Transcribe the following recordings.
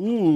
อืม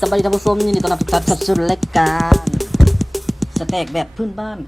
สบายดีท่านผู้ชมยินดีต้อนรับทุกท่านเข้าสู่รายการสแต็กแบบพื้นบ้าน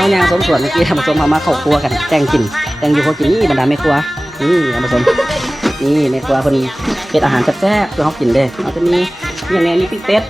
เฮายางสมส่วนเมื่อกี้ท่านผู้ชมเอามาเข้าครัวกันแต่งกินแต่งอยู่เขากินนี่บรรดาแม่ครัวนี่ท่านผู้ชมนี่แม่ครัวเพิ่นเป็นอาหารแซ่บๆเพื่อเขากินเด้เขาจะมีอย่างนี้มีปิ้งเป็ด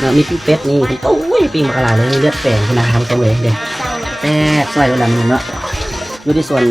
เนาะมีปิ้งเป็ดนี่เป็นโอ้ยปิ้งมากระลายเลยเลือดแปลงคุณนะท่านผู้ชมเลยเด้แซ่บใส่เวลาหนึ่งเนาะอยู่ที่ส่วน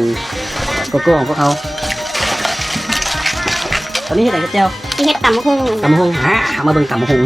โกโก้ของพวกเขาตอนนี้เห็นอะไรกับเจ้าที่เฮ็ดตำหุ่งตำหงฮะเอามาเบิ่งตำหง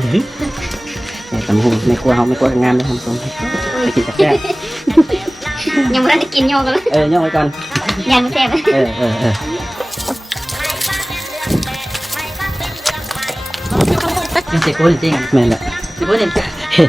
เฮ้ยเนี่ยตำหงในครัวเขาไม่ครัวงานเลยทำส้มไปกินกับแซ่บยังไม่ได้กินโยกันเลยเออย่องไว้ก่อนยังไม่แซ่บเออเออเออเป็นสิโก้จริงๆแม่นแหละสิโก้จริง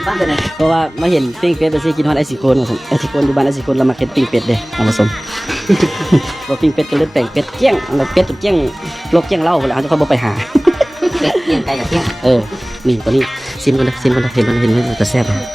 บ้านเป็นไงเพราะว่ามาเห็นปิ้งเป็ดไปซื้อกินฮอดไอซิโคนมาผมไอซิโคนอยู่บ้านไอซิโคนเรามาเก็ตปิ้งเป็ดเด้เอามาสมว่าปิ้งเป็ดก็เลยแปลงเป็ดเกี้ยงแล้วเป็ดตัวเกี้ยงโลกเกี้ยงเหล้าแล้วเขาจะเขาบอกไปหาเป็ดเลี้ยงไก่กับเที่ยงเออ นี่ตัวนี้ซิมกันเลยซิมกันเลยเห็นมันเห็นมันจะแซ่บเลย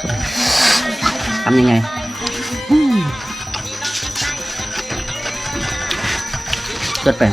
ทำยังไงอืมรสแปลง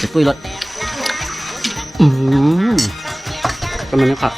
จะปุ้ยรสอืมก็มันนี่ขับ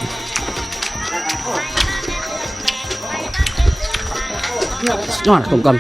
นอนผมก่อน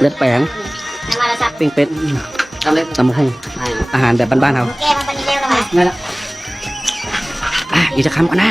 เลือดแปลงมาละสับปิ้งเป็ดตำเล็กตำมะฮงอาหารแบบบ้านๆเขา แกมาปนีเร็วแล้วมาไงละอะอีกจะคำก่อนนะ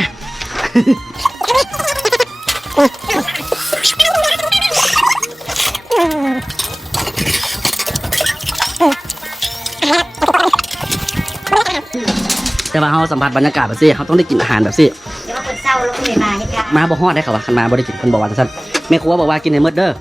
แต่ว่าเขาสัมผัสบรรยากาศแบบสิเขาต้องได้กินอาหารแบบสิเดี๋ยวว่าคนเศร้าแล้วก็เลยมาเฮ็ดกันมาบ่ฮอดได้เขาว่าคันมาบ่ได้กินคนบอกว่าซั่นแม่ครัวบอกว่ากินในเมดเด้อ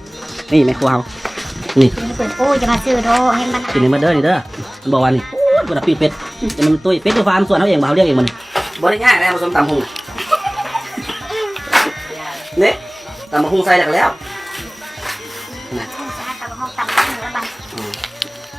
นี่แม่ครัวเขานี่เปิดโอ้ยจะมาซื้อโดให้มันกินในเมดเด้อนี่เด้อมันบอกว่านี่ โอ้ยบ่ได้ปีเป็ดจะมันตุ้ยเป็ดอยู่ฟาร์มส่วนเขาเองบ่เขาเลี้ยงเองมันบ่ได้ง่ายแล้วผสมตำหุงเนี่ยตำบักหุงใส่แล้วก็แล้วตำห้องตำหุ่งแล้วบัด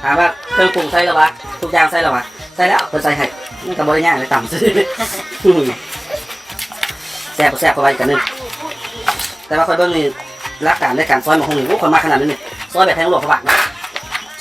ถามว่าเครื่องปรุงใส่แล้ววะทุกอย่างใส่แล้ววะใส่แล้วเพิ่นใส่ให้มันก็บ่ได้ง่ายเลยตำซื่อแซ่บบ่แซ่บก็ว่าอีกกันนึงแต่ว่าคอยเบิ่งนี่รักการในการซอยหมกหุงนี่โอ้คนมาขนาดนี้นี่ซอยแบบแทงหลวงพระบาทนะ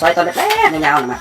ซอยตอนแรกๆยาวๆนะมา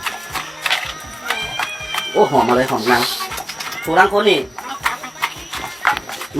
โอ้หอมมาเลยหอมนำผู้รังคนนี่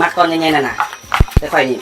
มักตอนยังไงน่ะน่ะแต่ค่อยนี่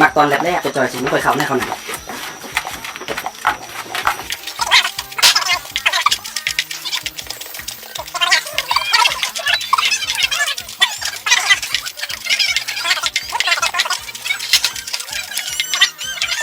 มักตอนแรกๆจะจอยสิไม่ค่อยเข้าแน่เขาหนา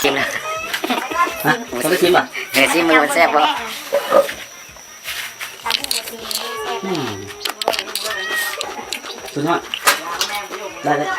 ชิมนะฮะต้องไปชิมป่ะเฮ้ยชิมมันแซ่บบ่ อืมสุดยอดได้เลย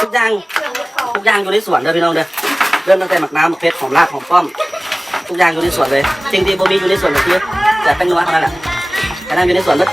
ทุกอย่างทุกอย่างอยู่ในสวนเด้อพี่น้องเด้อเริ่มตั้งแต่หมักน้ำหมักเพชรหอมรากหอมป้อม ทุกอย่างอยู่ในสวนเลยสิ่งที่บ่มีอยู่ในสวนก็คือแต่เป็นนัวเท่านั้นแหละแต่นั่นอยู่ในสวนหมด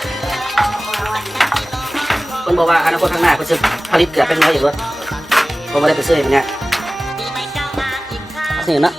คนบอกว่าอนาคตข้างหน้าก็จะผลิตเกลือเป็นน้อยอย่างรถผมไม่ได้ไปซื้ออย่างเงี้ย นี่เนาะ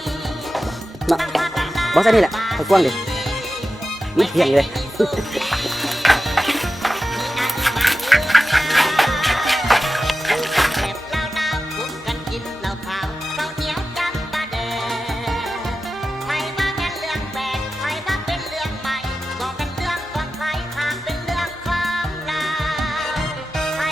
เนาะบอสนี่แหละไปกว้างดินี่เพียงเลย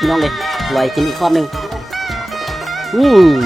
พี่น้องเลยลอยกินอีกครอบหนึ่งอืม